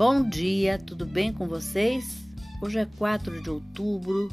Bom dia, tudo bem com vocês? Hoje é 4 de outubro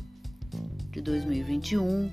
de 2021,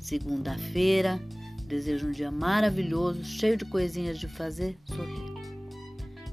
segunda-feira. Desejo um dia maravilhoso, cheio de coisinhas de fazer sorrir.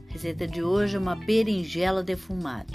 A receita de hoje é uma berinjela defumada.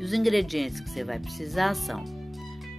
E os ingredientes que você vai precisar são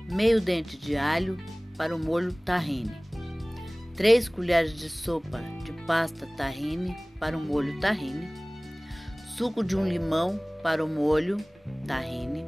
meio dente de alho para o molho tahine, 3 colheres de sopa de pasta tahine para o molho tahine, suco de um limão para o molho tahine,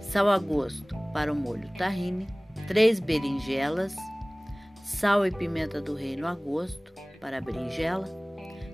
sal a gosto para o molho tahine, 3 berinjelas, sal e pimenta do reino a gosto para a berinjela,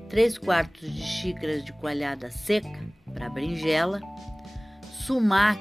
3 quartos de xícaras de coalhada seca para a berinjela, sumac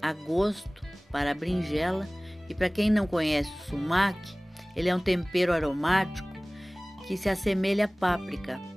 a gosto para a berinjela e para quem não conhece o sumac, ele é um tempero aromático que se assemelha à páprica.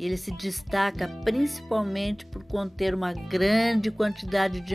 E ele se destaca principalmente por conter uma grande quantidade de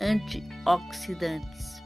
antioxidantes.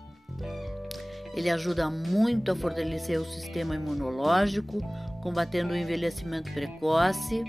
Ele ajuda muito a fortalecer o sistema imunológico, combatendo o envelhecimento precoce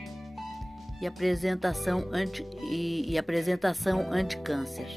e apresentação anti e, e apresentação anti-câncer.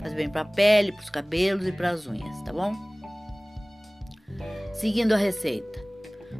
Faz bem para a pele, para os cabelos e para as unhas, tá bom? Seguindo a receita: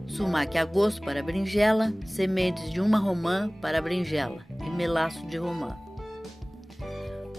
sumac a gosto para berinjela, sementes de uma romã para berinjela e melaço de romã.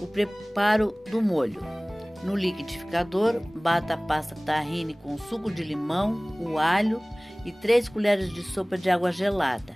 O preparo do molho. No liquidificador, bata a pasta tahine com suco de limão, o alho e 3 colheres de sopa de água gelada.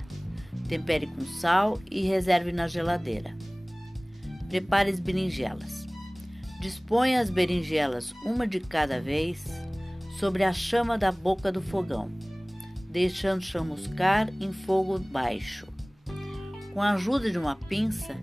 Tempere com sal e reserve na geladeira. Prepare as berinjelas. Disponha as berinjelas uma de cada vez sobre a chama da boca do fogão, deixando chamuscar em fogo baixo. Com a ajuda de uma pinça,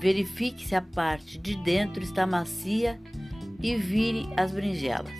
verifique se a parte de dentro está macia e vire as berinjelas.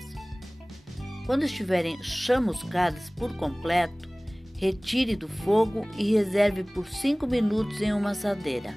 Quando estiverem chamuscadas por completo, retire do fogo e reserve por 5 minutos em uma assadeira.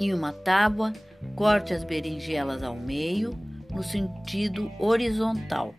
Em uma tábua, corte as berinjelas ao meio no sentido horizontal.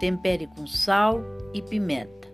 Tempere com sal e pimenta.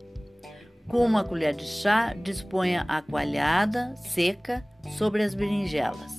Com uma colher de chá, disponha a coalhada seca sobre as berinjelas.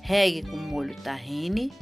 Regue com molho tahine,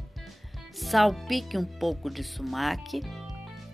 salpique um pouco de sumac,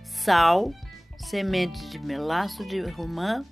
sal, sementes de melaço de romã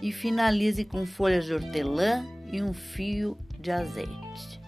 e finalize com folhas de hortelã e um fio de azeite.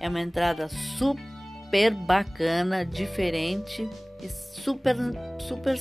É uma entrada super super bacana, diferente e super, super,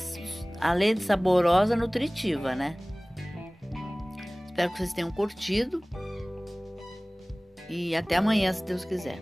além de saborosa, nutritiva, né? Espero que vocês tenham curtido e até amanhã, se Deus quiser.